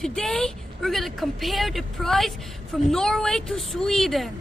Today we're gonna compare the price from Norway to Sweden.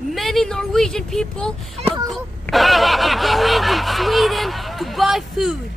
Many Norwegian people are, go- are going to Sweden to buy food,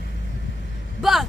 but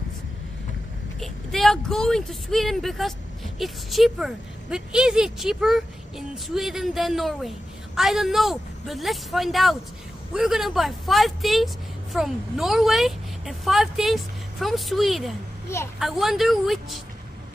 they are going to Sweden because it's cheaper. But is it cheaper in Sweden than Norway? I don't know, but let's find out. We're gonna buy five things from Norway and five things from Sweden. Yeah. I wonder which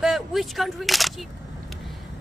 uh, which country is cheap.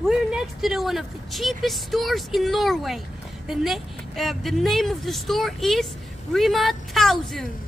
We're next to the one of the cheapest stores in Norway. The, na- uh, the name of the store is Rema 1000.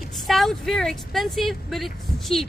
It sounds very expensive, but it's cheap.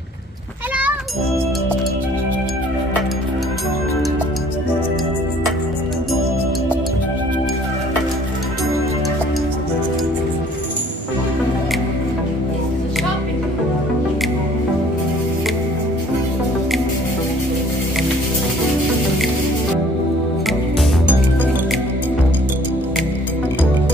Hello.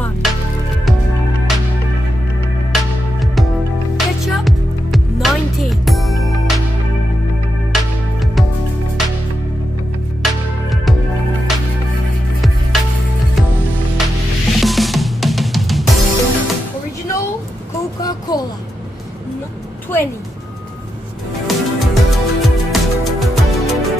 21. Ketchup 19. Original Coca-Cola. 20.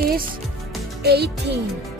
Is 18.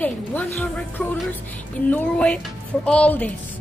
Paid 100 kroners in Norway for all this.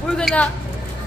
We're gonna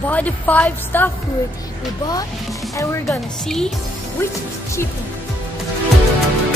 buy the five stuff we, we bought and we're gonna see which is cheaper.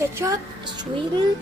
Ketchup, Sweden,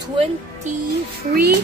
23.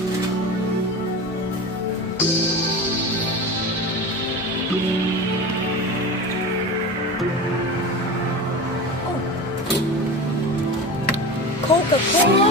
Coca-Cola,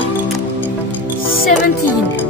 17.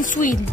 In Sweden.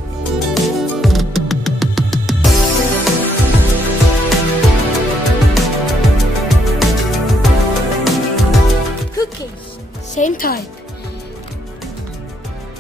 Cookies, same type.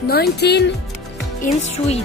19 in Sweden.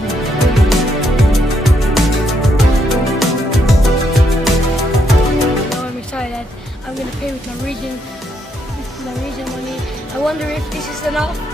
I'm excited. I'm gonna pay with Norwegian, with Norwegian money. I wonder if this is enough.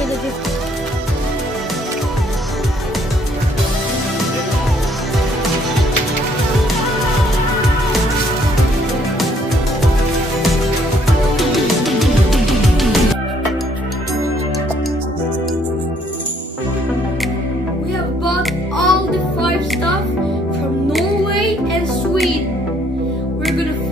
I'm gonna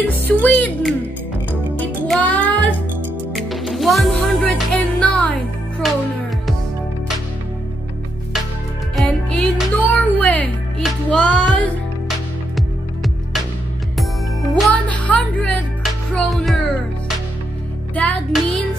in Sweden. It was 109 kroners. And in Norway, it was 100 kroners. That means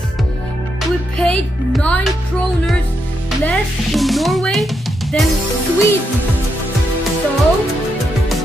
we paid 9 kroners less in Norway than Sweden. So,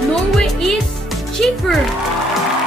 Norway is cheaper.